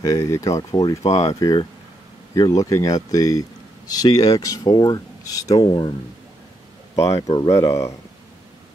Hey, Hickok 45 here. You're looking at the CX4 Storm by Beretta.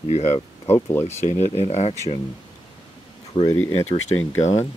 You have hopefully seen it in action. Pretty interesting gun.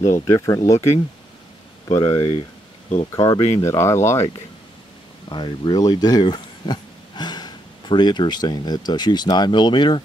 A little different looking, but a little carbine that I like. I really do. Pretty interesting. It uh, shoots 9 millimeter,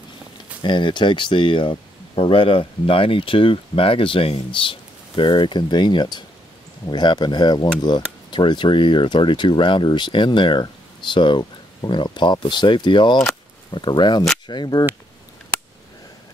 and it takes the uh, Beretta 92 magazines very convenient. We happen to have one of the 33 or 32 rounders in there. So we're going to pop the safety off, look around the chamber,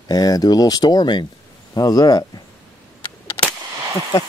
and do a little storming. How's that?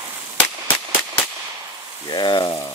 yeah.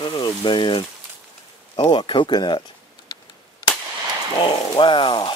oh man. Oh, a coconut. Oh, wow.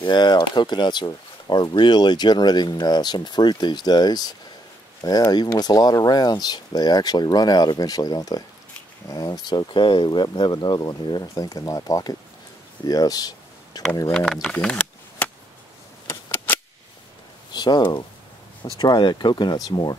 Yeah, our coconuts are, are really generating uh, some fruit these days. Yeah, even with a lot of rounds, they actually run out eventually, don't they? That's okay. We happen to have another one here, I think, in my pocket. Yes, 20 rounds again. So, let's try that coconut some more.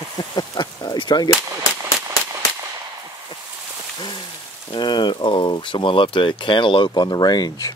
He's trying to get uh, oh, someone left a cantaloupe on the range.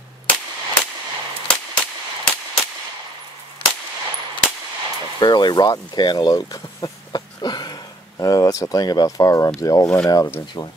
A fairly rotten cantaloupe. oh, that's the thing about firearms, they all run out eventually.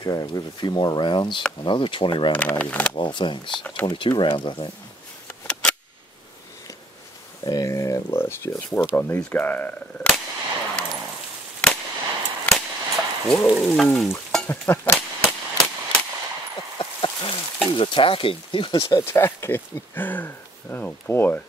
Okay, we have a few more rounds. Another 20 round magazine of all things. 22 rounds, I think. And let's just work on these guys. Whoa! he was attacking. He was attacking. Oh boy.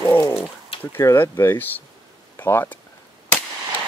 Whoa. Took care of that vase. Pot.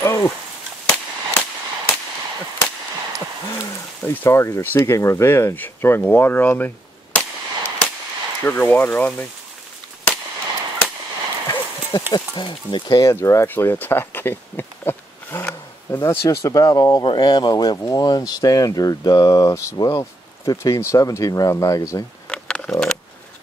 Oh! These targets are seeking revenge. Throwing water on me. Sugar water on me. and the cans are actually attacking. And that's just about all of our ammo. We have one standard, uh, well, 15, 17 round magazine. So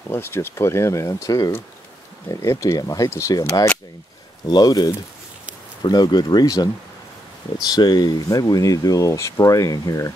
let's just put him in too and empty him. I hate to see a magazine loaded for no good reason. Let's see, maybe we need to do a little spraying here.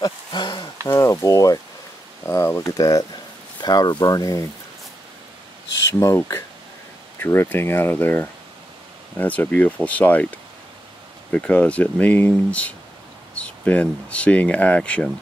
oh boy, uh, look at that powder burning smoke drifting out of there. That's a beautiful sight because it means it's been seeing action.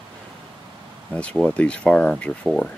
That's what these firearms are for,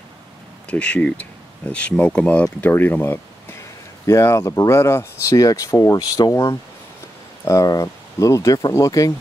to shoot. They smoke them up, dirty them up. Yeah, the Beretta CX4 Storm, a uh, little different looking,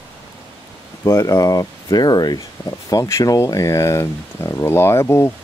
but uh, very uh, functional and uh, reliable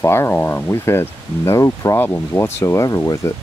firearm. We've had no problems whatsoever with it.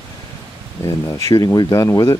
In uh, shooting we've done with it,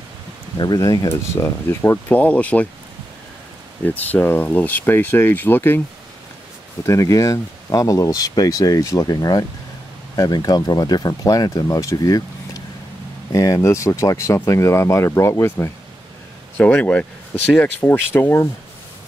everything has uh, just worked flawlessly. It's uh, a little space age looking, but then again, I'm a little space age looking, right? Having come from a different planet than most of you. And this looks like something that I might have brought with me. So anyway, the CX4 Storm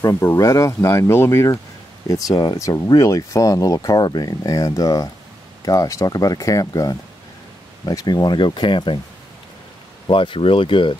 from Beretta 9mm. It's a, it's a really fun little carbine and uh, Gosh, talk about a camp gun. Makes me want to go camping. Life's really good.